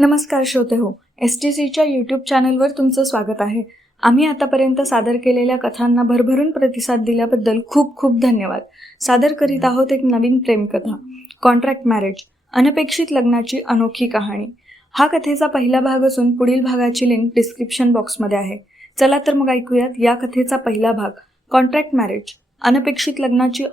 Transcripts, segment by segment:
नमस्कार श्रोते हो एस टी सीच्या यूट्यूब चॅनलवर तुमचं स्वागत आहे. आम्ही आतापर्यंत सादर केलेल्या कथांना भरभरून प्रतिसाद दिल्याबद्दल खूप खूप धन्यवाद. सादर करीत आहोत एक नवीन प्रेमकथा कॉन्ट्रॅक्ट मॅरेज अनपेक्षित लग्नाची अनोखी कहाणी. हा कथेचा पहिला भाग असून पुढील भागाची लिंक डिस्क्रिप्शन बॉक्समध्ये आहे. चला तर मग ऐकूयात या कथेचा पहिला भाग कॉन्ट्रॅक्ट मॅरेज अनपेक्षित लग्नाची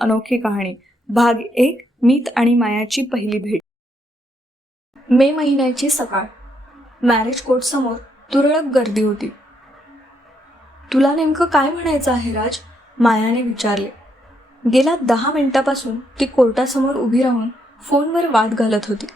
अनोखी कहाणी. भाग एक मीत आणि मायाची पहिली भेट. मे महिन्याची सकाळ. मॅरेज कोर्ट समोर तुरळक गर्दी होती. तुला नेमकं काय म्हणायचं आहे राज? मायाने विचारले. गेल्या दहा मिनिटापासून ती कोर्टासमोर उभी राहून फोनवर वाद घालत होती.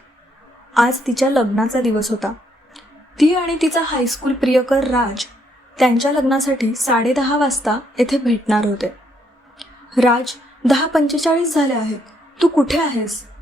आज तिच्या लग्नाचा दिवस होता. ती आणि तिचा हायस्कूल प्रियकर राज त्यांच्या लग्नासाठी साडेदहा वाजता येथे भेटणार होते. राज दहा पंचेचाळीस झाले आहेत. तू कुठे आहेस?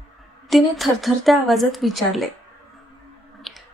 तिने थरथरत्या आवाजात विचारले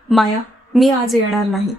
माया मी आज येणार नाही.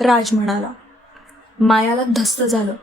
राज म्हणाला मायाला धस्त झालं.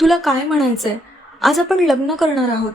तुला काय म्हणायचंय? आज आपण लग्न करणार आहोत.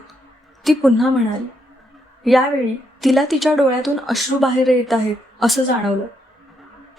ती पुन्हा म्हणाली यावेळी तिला तिच्या डोळ्यातून अश्रू बाहेर येत आहेत असं जाणवलं.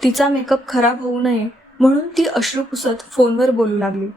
तिचा मेकअप खराब होऊ नये म्हणून ती अश्रू पुसत फोनवर बोलू लागली.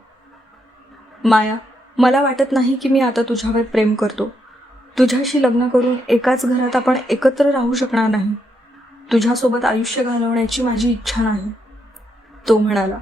माया मला वाटत नाही की मी आता तुझ्यावर प्रेम करतो. तुझ्याशी लग्न करून एकाच घरात आपण एकत्र राहू शकणार नाही. तुझ्यासोबत आयुष्य घालवण्याची माझी इच्छा नाही. तो म्हणाला.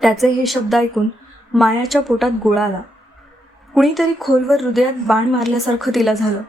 त्याचे हे शब्द ऐकून मायाच्या पोटात गोळा आला. कुणीतरी खोलवर हृदयात बाण मारल्यासारखं तिला झालं.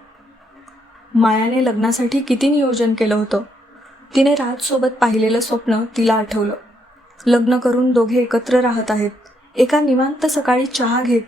मायाने लग्नासाठी किती नियोजन केलं होतं? तिने राजसोबत पाहिलेलं स्वप्न तिला आठवलं. लग्न करून दोघे एकत्र राहत आहेत. एका निवांत सकाळी चहा घेत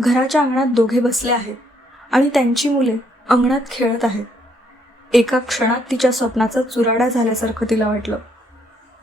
घराच्या अंगणात दोघे बसले आहेत. आणि त्यांची मुले अंगणात खेळत आहेत. एका क्षणात तिच्या स्वप्नाचा चुराडा झाल्यासारखं तिला वाटलं.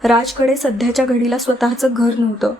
राजकडे सध्याच्या घडीला स्वतःचं घर नव्हतं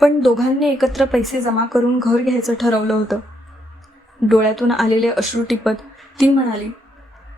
पण दोघांनी एकत्र पैसे जमा करून घर घ्यायचं ठरवलं होतं. डोळ्यातून आलेले अश्रू टिपत ती म्हणाली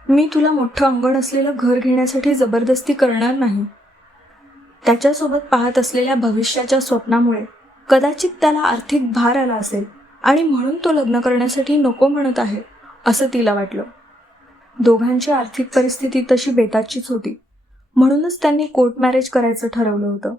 मी तुला मोठं अंगण असलेलं घर घेण्यासाठी जबरदस्ती करणार नाही. त्याच्यासोबत पाहत असलेल्या भविष्याच्या स्वप्नामुळे कदाचित त्याला आर्थिक भार आला असेल. आणि म्हणून तो लग्न करण्यासाठी नको म्हणत आहे असं तिला वाटलं. दोघांची आर्थिक परिस्थिती तशी बेताचीच होती. म्हणूनच त्यांनी कोर्ट मॅरेज करायचं ठरवलं होतं.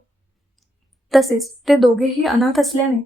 तसेच ते दोघेही अनाथ असल्याने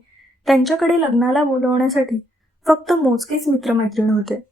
त्यांच्याकडे लग्नाला बोलवण्यासाठी फक्त मोजकेच मित्रमैत्रीण होते.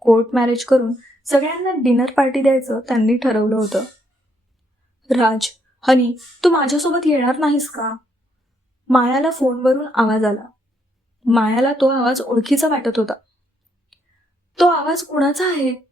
कोर्ट मॅरेज करून सगळ्यांना डिनर पार्टी द्यायचं त्यांनी ठरवलं होतं. राज हनी तू माझ्यासोबत येणार नाहीस का? मायाला फोनवरून आवाज आला. मायाला तो आवाज ओळखीचा वाटत होता. तो आवाज कुणाचा आहे?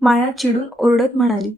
माया चिडून ओरडत म्हणाली.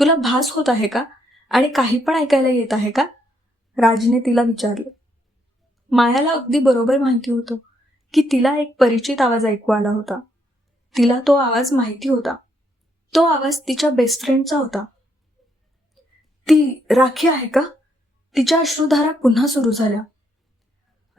तुला भास होत आहे का? आणि काही पण ऐकायला येत आहे का? राजने तिला विचारले. मायाला अगदी बरोबर माहिती होतं की तिला एक परिचित आवाज ऐकू आला होता. तिला तो आवाज माहिती होता. तो आवाज तिच्या बेस्ट फ्रेंडचा होता. ती राखी आहे का? तिच्या अश्रुधारा पुन्हा सुरू झाल्या.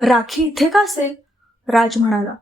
राखी इथे का असेल? राज म्हणाला.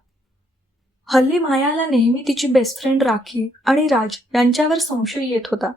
हल्ली मायाला नेहमी तिची बेस्ट फ्रेंड राखी आणि राज यांच्यावर संशय येत होता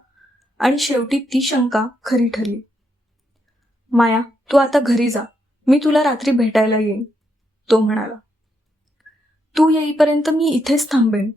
आणि शेवटी ती शंका खरी ठरली. माया तू आता घरी जा. मी तुला रात्री भेटायला येईन. तो म्हणाला. तू येईपर्यंत मी इथेच थांबेन.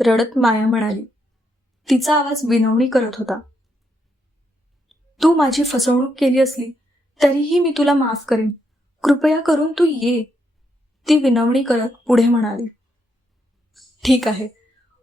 रडत माया म्हणाली. तिचा आवाज विनवणी करत होता. तू माझी फसवणूक केली असली तरीही मी तुला माफ करेन. कृपया करून तू ये. ती विनवणी करत पुढे म्हणाली. ठीक आहे.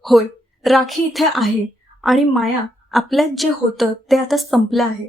होय राखी इथे आहे आणि माया आपल्यात जे होतं ते आता संपलं आहे.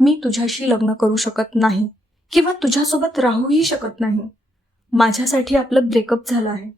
मी तुझ्याशी लग्न करू शकत नाही किंवा तुझ्यासोबत राहूही शकत नाही. माझ्यासाठी आपलं ब्रेकअप झालं आहे.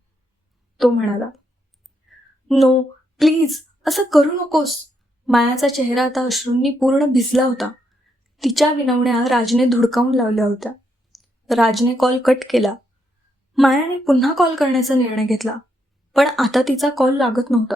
तो म्हणाला. नो प्लीज असं करू नकोस. मायाचा चेहरा आता अश्रूंनी पूर्ण भिजला होता. तिच्या विनवण्या राजने धुडकावून लावल्या होत्या. राजने कॉल कट केला. मायाने पुन्हा कॉल करण्याचा निर्णय घेतला. पण आता तिचा कॉल लागत नव्हता.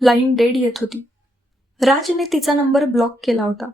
लाईन डेड येत होती. राजने तिचा नंबर ब्लॉक केला होता.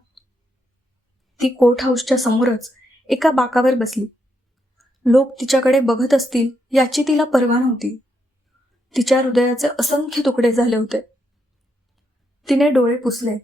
ती कोर्ट हाऊसच्या समोरच एका बाकावर बसली. लोक तिच्याकडे बघत असतील याची तिला पर्वा नव्हती. तिच्या हृदयाचे असंख्य तुकडे झाले होते. तिने डोळे पुसले.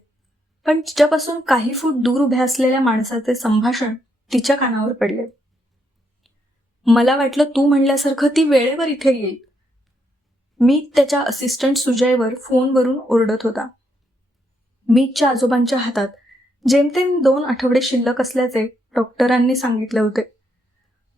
पण तिच्यापासून काही फूट दूर उभ्या असलेल्या माणसाचे संभाषण तिच्या कानावर पडले. मला वाटलं तू म्हणल्यासारखं ती वेळेवर इथे येईल. मी त्याच्या असिस्टंट सुजयवर फोनवरून ओरडत होता. मीतच्या आजोबांच्या हातात जेमतेम दोन आठवडे शिल्लक असल्याचे डॉक्टरांनी सांगितले होते.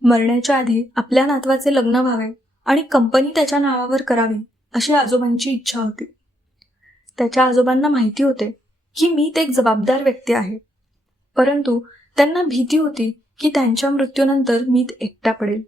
मरण्याच्या आधी आपल्या नातवाचे लग्न व्हावे आणि कंपनी त्याच्या नावावर करावी अशी आजोबांची इच्छा होती. त्याच्या आजोबांना माहिती होते की मीत एक जबाबदार व्यक्ती आहे. परंतु त्यांना भीती होती की त्यांच्या मृत्यूनंतर मीत एकटा पडेल.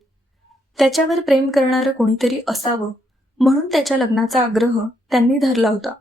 त्याच्यावर प्रेम करणारं कोणीतरी असावं म्हणून त्याच्या लग्नाचा आग्रह त्यांनी धरला होता.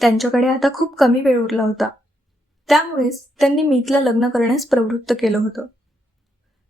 त्यांच्याकडे आता खूप कमी वेळ उरला होता. त्यामुळेच त्यांनी मीतला लग्न करण्यास प्रवृत्त केलं होतं.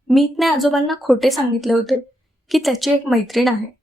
मीतने आजोबांना खोटे सांगितले होते की त्याची एक मैत्रीण आहे.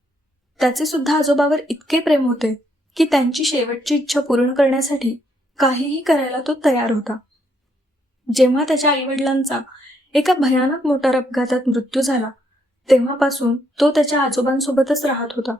त्याचे सुद्धा आजोबावर इतके प्रेम होते की त्यांची शेवटची इच्छा पूर्ण करण्यासाठी काहीही करायला तो तयार होता. जेव्हा त्याच्या आईवडिलांचा एका भयानक मोटार अपघातात मृत्यू झाला तेव्हापासून तो त्याच्या आजोबांसोबतच राहत होता.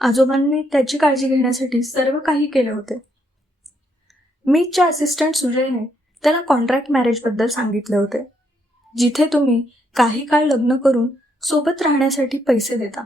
आजोबांनी त्याची काळजी घेण्यासाठी सर्व काही केले होते. मीच्या असिस्टंट सुजयने त्याला कॉन्ट्रॅक्ट मॅरेजबद्दल सांगितले होते जिथे तुम्ही काही काळ लग्न करून सोबत राहण्यासाठी पैसे देता.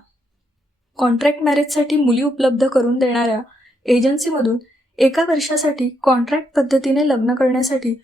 कॉन्ट्रॅक्ट मॅरेजसाठी मुली उपलब्ध करून देणाऱ्या एजन्सीमधून एका वर्षासाठी कॉन्ट्रॅक्ट पद्धतीने लग्न करण्यासाठी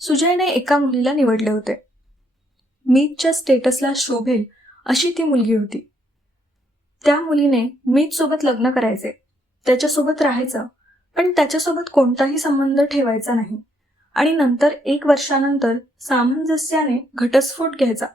सुजयने एका मुलीला निवडले होते. मीतच्या स्टेटसला शोभेल अशी ती मुलगी होती. त्या मुलीने मीत सोबत लग्न करायचे. त्याच्यासोबत राहायचं. पण त्याच्यासोबत कोणताही संबंध ठेवायचा नाही. आणि नंतर एक वर्षानंतर सामंजस्याने घटस्फोट घ्यायचा.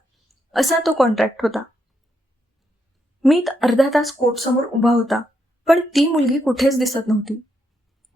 असा तो कॉन्ट्रॅक्ट होता. मीत अर्धा तास कोर्टसमोर उभा होता. पण ती मुलगी कुठेच दिसत नव्हती.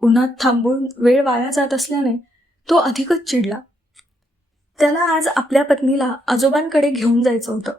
उन्हात थांबून वेळ वाया जात असल्याने तो अधिकच चिडला. त्याला आज आपल्या पत्नीला आजोबांकडे घेऊन जायचं होतं.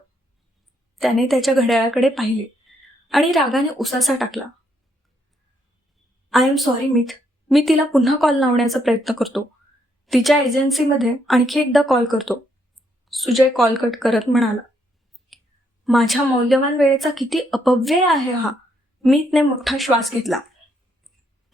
त्याने त्याच्या घड्याळाकडे पाहिले आणि रागाने उसासा टाकला. आय एम सॉरी मिथ. मी तिला पुन्हा कॉल लावण्याचा प्रयत्न करतो. तिच्या एजन्सीमध्ये आणखी एकदा कॉल करतो. सुजय कॉल कट करत म्हणाला. माझ्या मौल्यवान वेळेचा किती अपव्यय आहे हा. मीतने मोठा श्वास घेतला.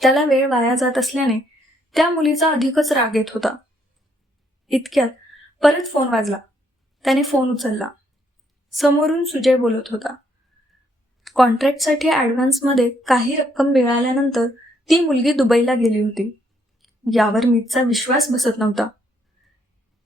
त्याला वेळ वाया जात असल्याने त्या मुलीचा अधिकच राग येत होता. इतक्यात परत फोन वाजला. त्याने फोन उचलला. समोरून सुजय बोलत होता. कॉन्ट्रॅक्टसाठी ॲडव्हान्समध्ये काही रक्कम मिळाल्यानंतर ती मुलगी दुबईला गेली होती. यावर मीतचा विश्वास बसत नव्हता.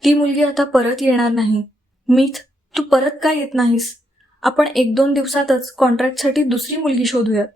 ती मुलगी आता परत येणार नाही. मीत तू परत का येत नाहीस? आपण एक दोन दिवसातच कॉन्ट्रॅक्टसाठी दुसरी मुलगी शोधूयात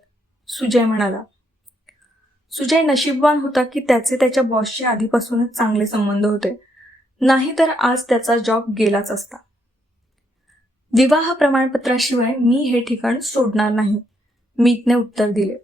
सुजय म्हणाला. सुजय नशीबवान होता की त्याचे त्याच्या बॉसशी आधीपासूनच चांगले संबंध होते. नाहीतर आज त्याचा जॉब गेलाच असता. विवाह प्रमाणपत्राशिवाय मी हे ठिकाण सोडणार नाही. मीतने उत्तर दिले.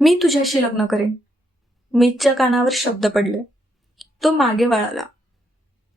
मी तुझ्याशी लग्न करेन. मीतच्या कानावर शब्द पडले. तो मागे वळाला.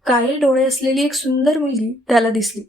काळे डोळे असलेली एक सुंदर मुलगी त्याला दिसली.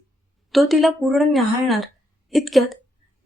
तो तिला पूर्ण न्याहाळणार. इतक्यात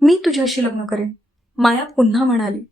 मी तुझ्याशी लग्न करेन. माया पुन्हा म्हणाली.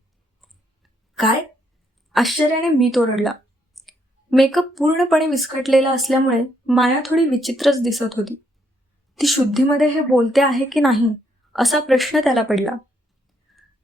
काय? आश्चर्याने मी तोरडला. मेकअप पूर्णपणे विस्कटलेला असल्यामुळे माया थोडी विचित्रच दिसत होती. ती शुद्धीमध्ये हे बोलते आहे की नाही असा प्रश्न त्याला पडला.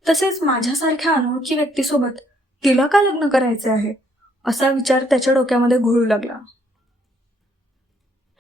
तसेच माझ्यासारख्या अनोळखी व्यक्तीसोबत तिला का लग्न करायचे आहे? असा विचार त्याच्या डोक्यामध्ये घोळू लागला.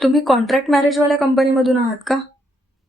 तुम्ही कॉन्ट्रॅक्ट मॅरेजवाल्या कंपनीमधून आहात का?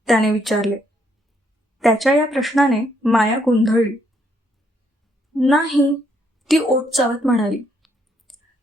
त्याने विचारले. त्याच्या या प्रश्नाने माया गोंधळली. नाही ती ओट चावत म्हणाली.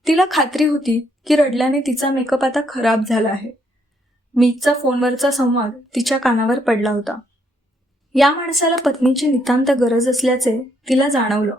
तिला खात्री होती की रडल्याने तिचा मेकअप आता खराब झाला आहे. मीतचा फोनवरचा संवाद तिच्या कानावर पडला होता. या माणसाला पत्नीची नितांत गरज असल्याचे तिला जाणवलं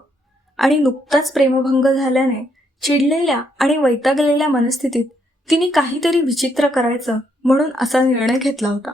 आणि नुकताच प्रेमभंग झाल्याने चिडलेल्या आणि वैतागलेल्या मनस्थितीत तिने काहीतरी विचित्र करायचं म्हणून असा निर्णय घेतला होता.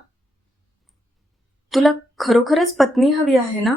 तुला खरोखरच पत्नी हवी आहे ना?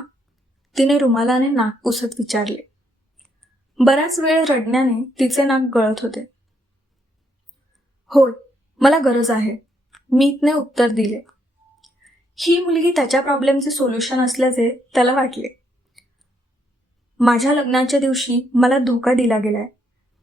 तिने रुमालाने नाक पुसत विचारले. बराच वेळ रडण्याने तिचे नाक गळत होते. होय मला गरज आहे. मीतने उत्तर दिले. ही मुलगी त्याच्या प्रॉब्लेमचे सोल्युशन असल्याचे त्याला वाटले. माझ्या लग्नाच्या दिवशी मला धोका दिला गेलाय.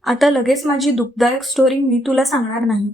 आता लगेच माझी दुःखदायक स्टोरी मी तुला सांगणार नाही.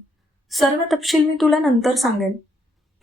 सर्व तपशील मी तुला नंतर सांगेन.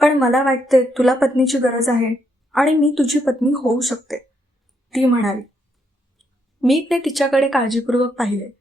पण मला वाटते तुला पत्नीची गरज आहे आणि मी तुझी पत्नी होऊ शकते. ती म्हणाली मीतने तिच्याकडे काळजीपूर्वक पाहिले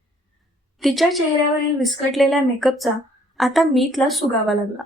तिच्या चेहऱ्यावरील विस्कटलेल्या मेकअपचा आता मीतला सुगावा लागला.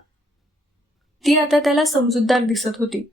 ती आता त्याला समजूतदार दिसत होती.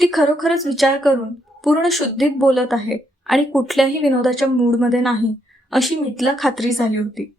ती खरोखरच विचार करून पूर्ण शुद्धीत बोलत आहे आणि कुठल्याही विनोदाच्या मूडमध्ये नाही अशी मीतला खात्री झाली होती.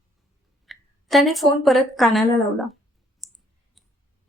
त्याने फोन परत कानाला लावला.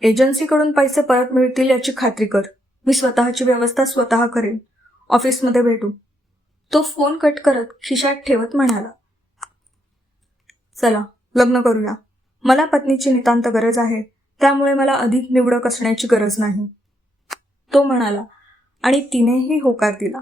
एजन्सीकडून पैसे परत मिळतील याची खात्री कर. मी स्वतःची व्यवस्था स्वतः करेन. ऑफिसमध्ये भेटू. तो फोन कट करत खिशात ठेवत म्हणाला चला लग्न करूया. मला पत्नीची नितांत गरज आहे त्यामुळे मला अधिक निवडक असण्याची गरज नाही. तो म्हणाला आणि तिनेही होकार दिला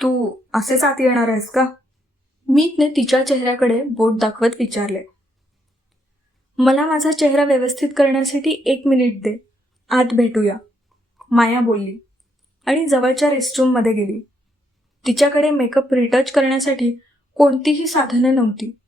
तू असेच आत येणार आहेस का? मीतने तिच्या चेहऱ्याकडे बोट दाखवत विचारले मला माझा चेहरा व्यवस्थित करण्यासाठी एक मिनिट दे आत भेटूया माया बोलली. आणि जवळच्या रेस्टरूममध्ये गेली. तिच्याकडे मेकअप रिटच करण्यासाठी कोणतीही साधने नव्हती.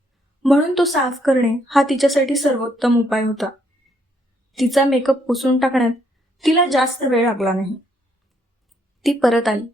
म्हणून तो साफ करणे हा तिच्यासाठी सर्वोत्तम उपाय होता. तिचा मेकअप पुसून टाकण्यात तिला जास्त वेळ लागला नाही. ती परत आली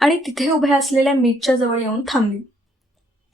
आणि तिथे उभ्या असलेल्या मीटच्या जवळ येऊन थांबली.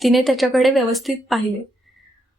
तिने त्याच्याकडे व्यवस्थित पाहिले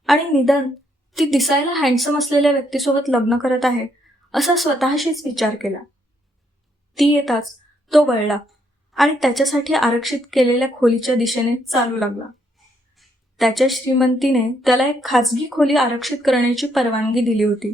आणि निदान ती दिसायला हँडसम असलेल्या व्यक्तीसोबत लग्न करत आहे असा स्वतःशीच विचार केला. ती येताच तो वळला आणि त्याच्यासाठी आरक्षित केलेल्या खोलीच्या दिशेने चालू लागला. त्याच्या श्रीमंतीने त्याला एक खाजगी खोली आरक्षित करण्याची परवानगी दिली होती.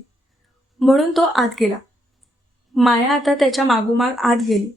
म्हणून तो आत गेला. माया आता त्याच्या मागोमाग आत गेली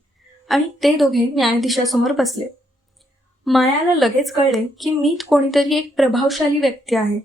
आणि ते दोघे न्यायाधीशासमोर बसले. मायाला लगेच कळले की मीत कोणीतरी एक प्रभावशाली व्यक्ती आहे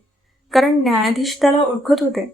कारण न्यायाधीश त्याला ओळखत होते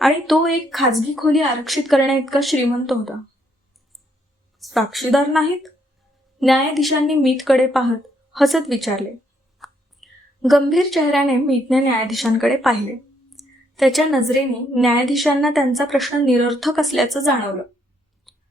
आणि तो एक खाजगी खोली आरक्षित करण्याइतका श्रीमंत होता. साक्षीदार नाहीत? न्यायाधीशांनी मीतकडे पाहत हसत विचारले. गंभीर चेहऱ्याने मीतने न्यायाधीशांकडे पाहिले. त्याच्या नजरेने न्यायाधीशांना त्यांचा प्रश्न निरर्थक असल्याचं जाणवलं.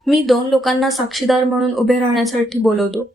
मी दोन लोकांना साक्षीदार म्हणून उभे राहण्यासाठी बोलवतो.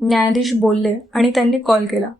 न्यायाधीश बोलले आणि त्यांनी कॉल केला.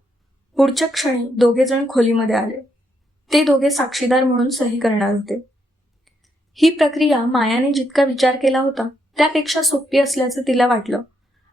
पुढच्या क्षणी दोघे जण खोलीमध्ये आले. ते दोघे साक्षीदार म्हणून सही करणार होते. ही प्रक्रिया मायाने जितका विचार केला होता त्यापेक्षा सोपी असल्याचं तिला वाटलं.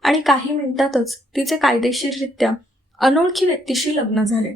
आणि काही मिनिटातच तिचे कायदेशीररित्या अनोळखी व्यक्तीशी लग्न झाले.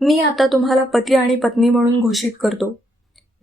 मी आता तुम्हाला पती आणि पत्नी म्हणून घोषित करतो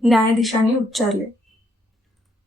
न्यायाधीशांनी उच्चारले.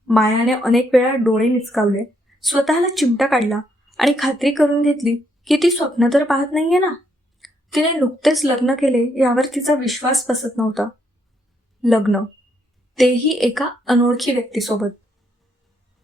मायाने अनेक वेळा डोळे निचकावले स्वतःला चिमटा काढला आणि खात्री करून घेतली की ती स्वप्न तर पाहत नाहीये ना. तिने नुकतेच लग्न केले यावर तिचा विश्वास बसत नव्हता. लग्न तेही एका अनोळखी व्यक्तीसोबत.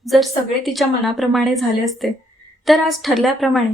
जर सगळे तिच्या मनाप्रमाणे झाले असते तर आज ठरल्याप्रमाणे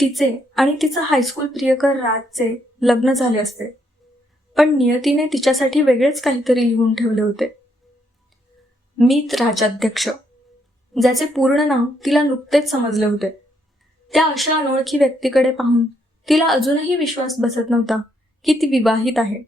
तिचे आणि तिचं हायस्कूल प्रियकर राजचे लग्न झाले असते. पण नियतीने तिच्यासाठी वेगळेच काहीतरी लिहून ठेवले होते. मीत राजाध्यक्ष ज्याचे पूर्ण नाव तिला नुकतेच समजले होते. त्या अशा अनोळखी व्यक्तीकडे पाहून तिला अजूनही विश्वास बसत नव्हता की ती विवाहित आहे.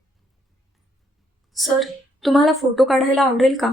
सर तुम्हाला फोटो काढायला आवडेल का?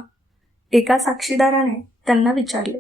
एका साक्षीदाराने त्यांना विचारले.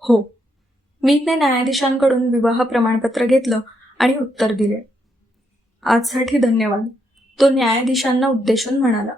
हो मीतने न्यायाधीशांकडून विवाह प्रमाणपत्र घेतलं आणि उत्तर दिले. आजसाठी धन्यवाद. तो न्यायाधीशांना उद्देशून म्हणाला.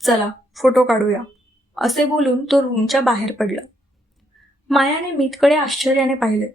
चला फोटो काढूया. असे बोलून तो रूमच्या बाहेर पडला. मायाने मीतकडे आश्चर्याने पाहिले.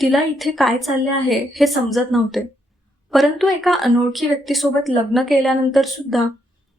तिला इथे काय चालले आहे हे समजत नव्हते. परंतु एका अनोळखी व्यक्तीसोबत लग्न केल्यानंतर सुद्धा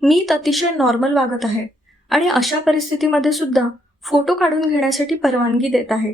मीत अतिशय नॉर्मल वागत आहे. आणि अशा परिस्थितीमध्ये सुद्धा फोटो काढून घेण्यासाठी परवानगी देत आहे.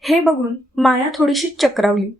हे बघून माया थोडीशी चक्रावली.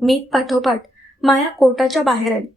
मीत पाठोपाठ माया कोर्टाच्या बाहेर आली.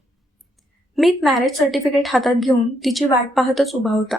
मीत मॅरेज सर्टिफिकेट हातात घेऊन तिची वाट पाहतच उभा होता.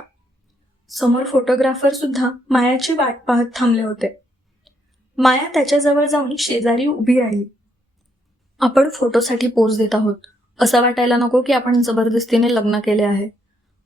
समोर फोटोग्राफर सुद्धा मायाची वाट पाहत थांबले होते. माया त्याच्याजवळ जाऊन शेजारी उभी राहिली. आपण फोटोसाठी पोज देत आहोत. असं वाटायला नको की आपण जबरदस्तीने लग्न केले आहे.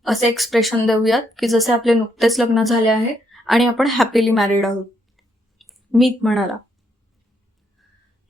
असे एक्सप्रेशन देऊयात की जसे आपले नुकतेच लग्न झाले आहे आणि आपण हॅपीली मॅरिड आहोत. मीत म्हणाला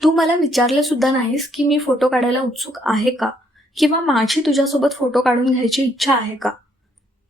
तू मला विचारले सुद्धा नाहीस की मी फोटो काढायला उत्सुक आहे का? किंवा माझी तुझ्यासोबत फोटो काढून घ्यायची इच्छा आहे का?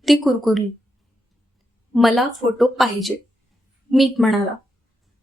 ती कुरकुरली मला फोटो पाहिजे. मीत म्हणाला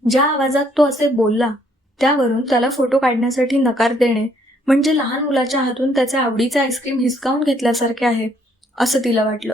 ज्या आवाजात तो असे बोलला त्यावरून त्याला फोटो काढण्यासाठी नकार देणे म्हणजे लहान मुलाच्या हातून त्याचे आवडीचे आईस्क्रीम हिसकावून घेतल्यासारखे आहे. असं तिला वाटलं.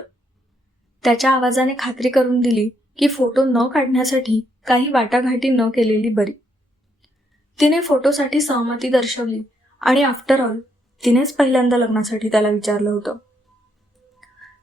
त्याच्या आवाजाने खात्री करून दिली की फोटो न काढण्यासाठी काही वाटाघाटी न केलेली बरी. तिने फोटोसाठी सहमती दर्शवली आणि आफ्टर ऑल तिनेच पहिल्यांदा लग्नासाठी त्याला विचारलं होतं.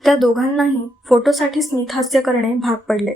त्या दोघांनाही फोटोसाठी स्मितहास्य करणे भाग पडले.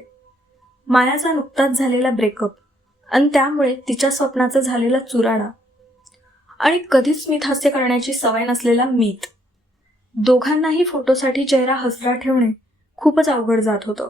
मायाचा नुकताच झालेला ब्रेकअप आणि त्यामुळे तिच्या स्वप्नाचा झालेला चुराडा आणि कधीच स्मितहास्य करण्याची सवय नसलेला मीत. दोघांनाही फोटोसाठी चेहरा हसरा ठेवणे खूपच अवघड जात होतं.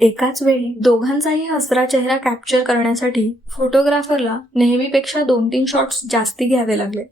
एकाच वेळी दोघांचाही हसरा चेहरा कॅप्चर करण्यासाठी फोटोग्राफरला नेहमीपेक्षा दोन तीन शॉट्स जास्ती घ्यावे लागले.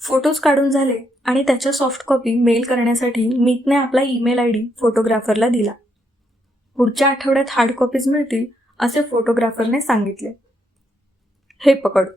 फोटोज काढून झाले आणि त्याच्या सॉफ्ट कॉपी मेल करण्यासाठी मीतने आपला ईमेल आय डी फोटोग्राफरला दिला. पुढच्या आठवड्यात हार्ड कॉपीज मिळतील असे फोटोग्राफरने सांगितले. हे पकड.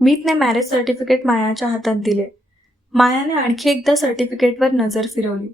मीतने मॅरेज सर्टिफिकेट मायाच्या हातात दिले. मायाने आणखी एकदा सर्टिफिकेटवर नजर फिरवली.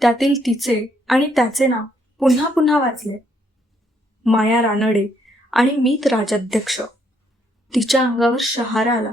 त्यातील तिचे आणि त्याचे नाव पुन्हा पुन्हा वाचले. माया रानडे आणि मीत राजाध्यक्ष. तिच्या अंगावर शहारा आला.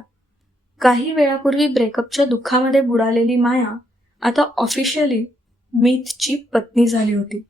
काही वेळापूर्वी ब्रेकअपच्या दुःखामध्ये बुडालेली माया आता ऑफिशियली मीतची पत्नी झाली होती.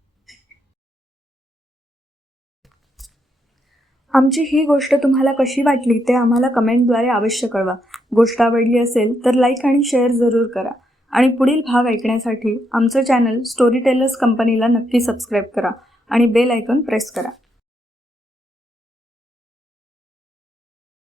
आमची ही गोष्ट तुम्हाला कशी वाटली ते आम्हाला कमेंटद्वारे अवश्य कळवा. गोष्ट आवडली असेल तर लाईक आणि शेअर जरूर करा. आणि पुढील भाग ऐकण्यासाठी आमचं चॅनल स्टोरी टेलर्स कंपनीला नक्की सबस्क्राईब करा आणि बेल आयकॉन प्रेस करा.